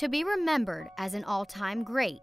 To be remembered as an all time great,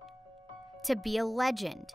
to be a legend.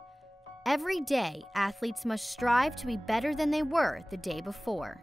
Every day, athletes must strive to be better than they were the day before.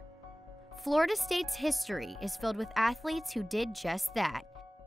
Florida State's history is filled with athletes who did just that.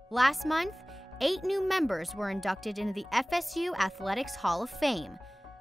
Last month, eight new members were inducted into the FSU Athletics Hall of Fame,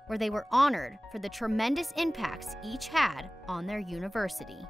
where they were honored for the tremendous impacts each had on their university.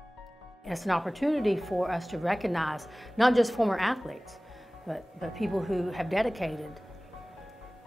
It's an opportunity for us to recognize not just former athletes, but, but people who have dedicated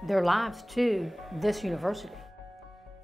their lives to this university.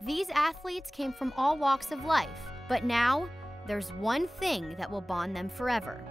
These athletes came from all walks of life, but now there's one thing that will bond them forever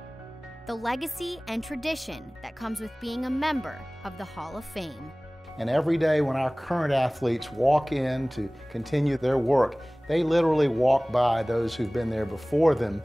the legacy and tradition that comes with being a member of the Hall of Fame. And every day when our current athletes walk in to continue their work, they literally walk by those who've been there before them.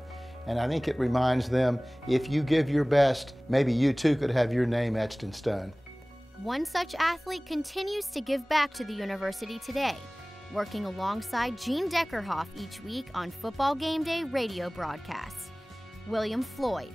And I think it reminds them if you give your best, maybe you too could have your name etched in stone. One such athlete continues to give back to the university today, working alongside Gene Deckerhoff each week on football game day radio broadcasts. William Floyd,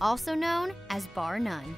also known as Bar None.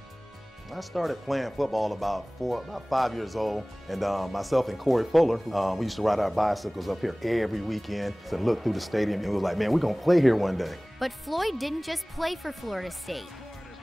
I started playing football about four, about five years old, and um, myself and Corey Fuller, um, we used to ride our bicycles up here every weekend and look through the stadium, and we was like, man, we're gonna play here one day. But Floyd didn't just play for Florida State;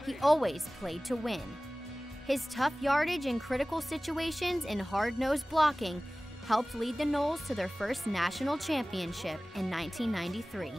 he always played to win. His tough yardage in critical situations and hard-nosed blocking helped lead the Noles to their first national championship in 1993.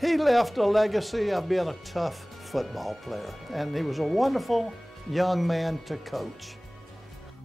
He left a legacy of being a tough football player, and he was a wonderful young man to coach.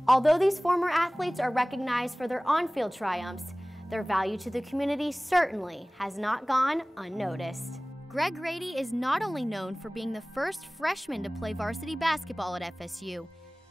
Although these former athletes are recognized for their on field triumphs, their value to the community certainly has not gone unnoticed. Greg Grady is not only known for being the first freshman to play varsity basketball at FSU,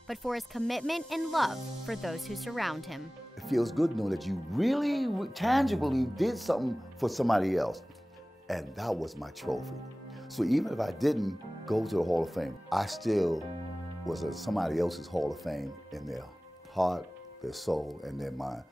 but for his commitment and love for those who surround him. It feels good knowing that you really tangibly did something for somebody else. And that was my trophy. So even if I didn't go to the Hall of Fame, I still was somebody else's Hall of Fame in their heart, their soul, and their mind.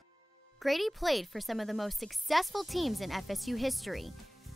Grady played for some of the most successful teams in FSU history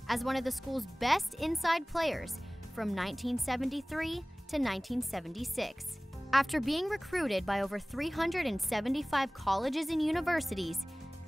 as one of the school's best inside players from 1973 to 1976. After being recruited by over 375 colleges and universities,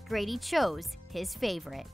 Grady chose his favorite.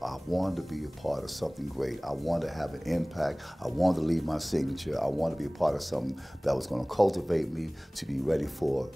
I wanted to be a part of something great. I wanted to have an impact. I wanted to leave my signature. I wanted to be a part of something that was going to cultivate me to be ready for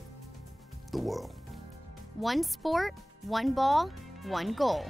the world. One sport, one ball, one goal.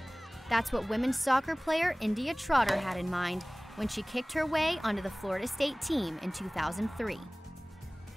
That's what women's soccer player India Trotter had in mind when she kicked her way onto the Florida State team in 2003.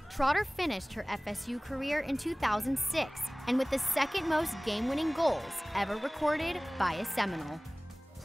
Trotter finished her FSU career in 2006 and with the second most game winning goals ever recorded by a Seminole.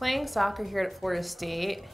Playing soccer here at Florida State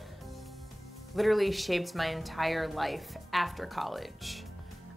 literally shaped my entire life after college.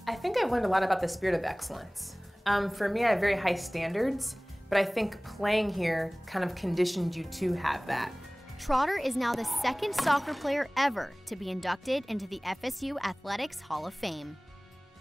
I think I've learned a lot about the spirit of excellence. Um, for me, I have very high standards, but I think playing here kind of conditioned you to have that. Trotter is now the second soccer player ever to be inducted into the FSU Athletics Hall of Fame.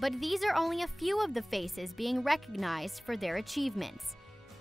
But these are only a few of the faces being recognized for their achievements.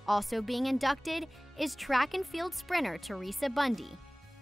Also being inducted is track and field sprinter Teresa Bundy,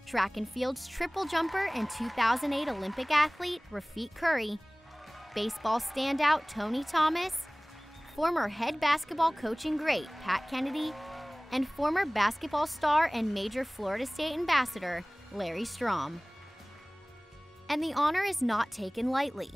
track and field's triple jumper and 2008 Olympic athlete Rafeeq Curry, baseball standout Tony Thomas, former head basketball coaching great Pat Kennedy, and former basketball star and major Florida State ambassador Larry Strom. And the honor is not taken lightly.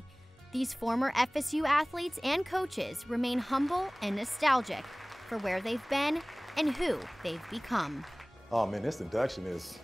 These former FSU athletes and coaches remain humble and nostalgic for where they've been and who they've become. Oh man, this induction is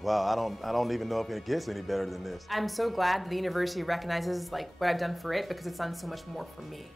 wow. I don't I don't even know if it gets any better than this. I'm so glad that the university recognizes like what I've done for it because it's done so much more for me.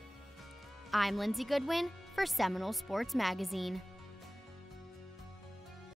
I'm Lindsey Goodwin for Seminole Sports Magazine.